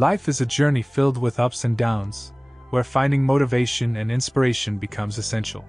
Life is a journey filled with ups and downs, where finding motivation and inspiration becomes essential.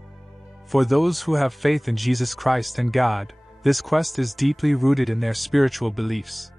For those who have faith in Jesus Christ and God, this quest is deeply rooted in their spiritual beliefs.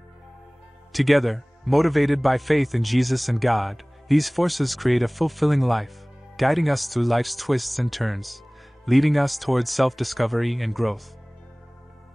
Together, motivated by faith in Jesus and God, these forces create a fulfilling life, guiding us through life's twists and turns, leading us towards self discovery and growth.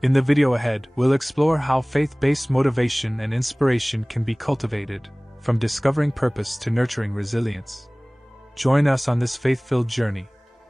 In the video ahead, we'll explore how faith based motivation and inspiration can be cultivated, from discovering purpose to nurturing resilience. Join us on this faith filled journey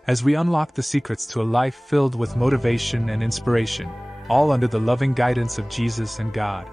as we unlock the secrets to a life filled with motivation and inspiration, all under the loving guidance of Jesus and God.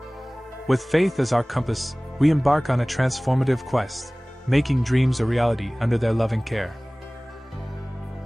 With faith as our compass, we embark on a transformative quest, making dreams a reality under their loving care.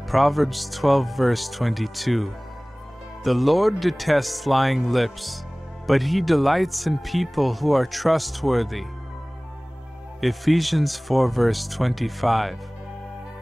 Proverbs 12, verse 22 The Lord detests lying lips, but he delights in people who are trustworthy. Ephesians 4, verse 25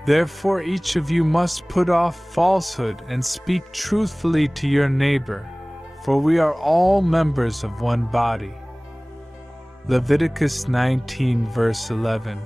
Therefore, each of you must put off falsehood and speak truthfully to your neighbor, for we are all members of one body. Leviticus 19, verse 11.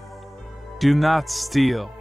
Do not steal.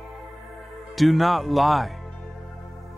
Do not lie.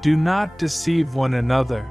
Do not deceive one another.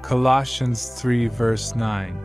Colossians 3, verse 9.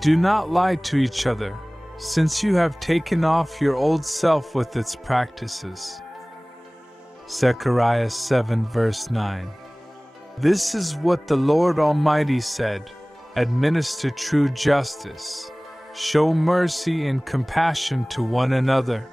Do not lie to each other, since you have taken off your old self with its practices. Zechariah 7 verse 9. This is what the Lord Almighty said Administer true justice, show mercy and compassion to one another.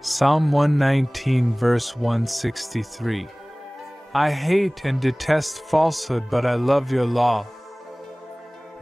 Psalm 119 verse 163. I hate and detest falsehood, but I love your law.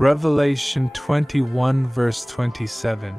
Revelation 21 verse 27.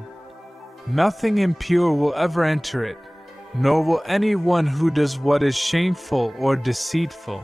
Nothing impure will ever enter it nor will anyone who does what is shameful or deceitful,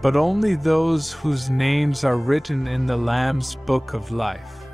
but only those whose names are written in the Lamb's book of life.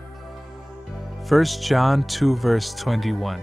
1 John 2 verse 21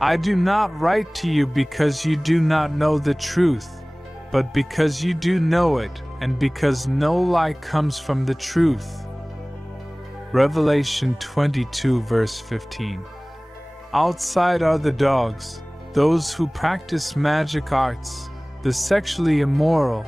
I do not write to you because you do not know the truth, but because you do know it, and because no lie comes from the truth. Revelation 22 verse 15 Outside are the dogs, those who practice magic arts, the sexually immoral,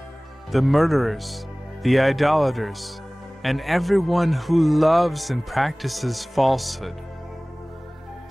the murderers, the idolaters, and everyone who loves and practices falsehood.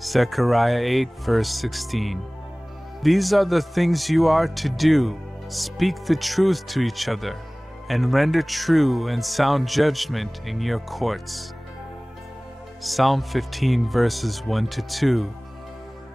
Zechariah 8, verse 16. These are the things you are to do speak the truth to each other, and render true and sound judgment in your courts. Psalm 15, verses 1 to 2.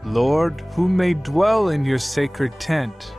Lord, who may dwell in your sacred tent?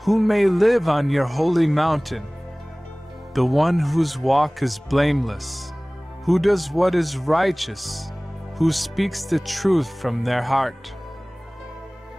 Who may live on your holy mountain? The one whose walk is blameless, who does what is righteous, who speaks the truth from their heart.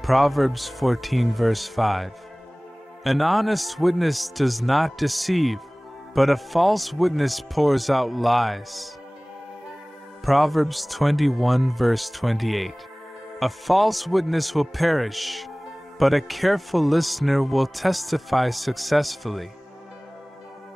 Proverbs 14, verse 5. An honest witness does not deceive, but a false witness pours out lies. Proverbs 21, verse 28. A false witness will perish, but a careful listener will testify successfully.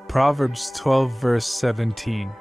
Proverbs 12, verse 17.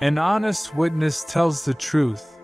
An honest witness tells the truth,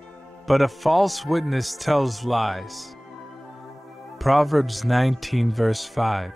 but a false witness tells lies. Proverbs 19, verse 5.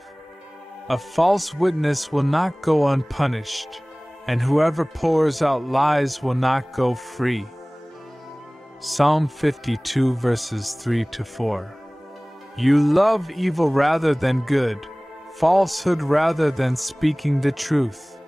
A false witness will not go unpunished, and whoever pours out lies will not go free. Psalm 52 verses 3 to 4. You love evil rather than good, falsehood rather than speaking the truth.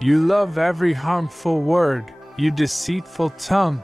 You love every harmful word, you deceitful tongue.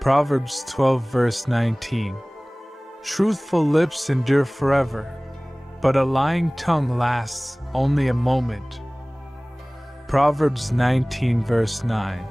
Proverbs 12 verse 19. Truthful lips endure forever, but a lying tongue lasts only a moment. Proverbs 19 verse 9.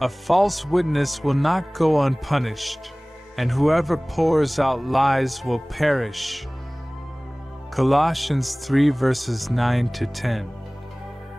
A false witness will not go unpunished, and whoever pours out lies will perish. Colossians 3 verses 9 to 10.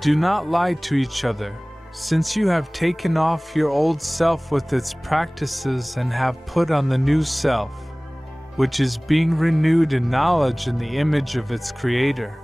Do not lie to each other, since you have taken off your old self with its practices and have put on the new self, which is being renewed in knowledge in the image of its Creator.